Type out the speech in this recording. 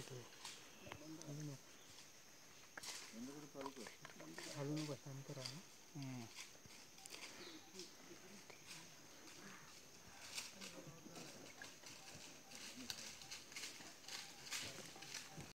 right away. I don't know. I don't know what's happening.